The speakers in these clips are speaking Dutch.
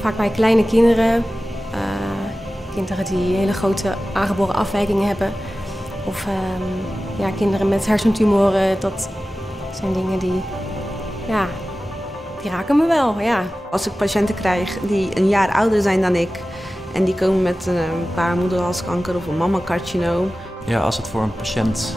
Vaak bij kleine kinderen, uh, kinderen die hele grote aangeboren afwijkingen hebben. Of uh, ja, kinderen met hersentumoren, dat zijn dingen die, ja, die raken me wel. Ja. Als ik patiënten krijg die een jaar ouder zijn dan ik en die komen met een baarmoederhalskanker of een mammacarcinoom. Ja, als het voor een patiënt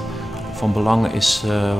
van belang is uh,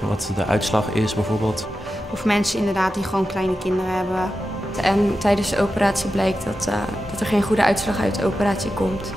wat de uitslag is bijvoorbeeld. Of mensen inderdaad die gewoon kleine kinderen hebben. En tijdens de operatie blijkt dat, uh, dat er geen goede uitslag uit de operatie komt.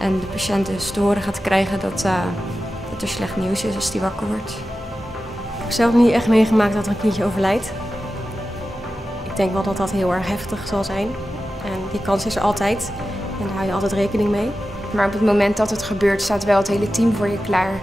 En de patiënt dus te horen gaat krijgen dat, uh, dat er slecht nieuws is als die wakker wordt. Ik heb zelf niet echt meegemaakt dat er een kindje overlijdt. Ik denk wel dat dat heel erg heftig zal zijn. En die kans is er altijd. En daar hou je altijd rekening mee. Maar op het moment dat het gebeurt, staat wel het hele team voor je klaar.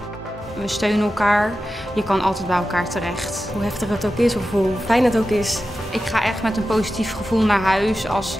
We steunen elkaar. Je kan altijd bij elkaar terecht. Hoe heftig het ook is of hoe fijn het ook is. Ik ga echt met een positief gevoel naar huis als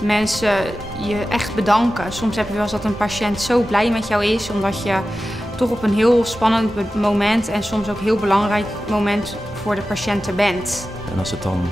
mensen je echt bedanken. Soms heb je wel eens dat een patiënt zo blij met jou is, omdat je toch op een heel spannend moment en soms ook heel belangrijk moment voor de patiënten bent. En als het dan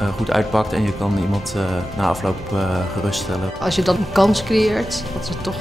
uh, goed uitpakt en je kan iemand uh, na afloop uh, geruststellen. Als je dan een kans creëert, dat we toch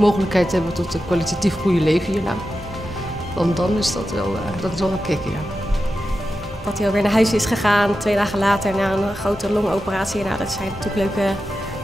mogelijkheid hebben tot een kwalitatief goede leven hierna, dan, dan is dat wel, dat is wel een kick, ja. Dat hij alweer naar huis is gegaan, twee dagen later na een grote longoperatie. Nou, dat zijn natuurlijk leuke,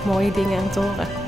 mooie dingen te horen.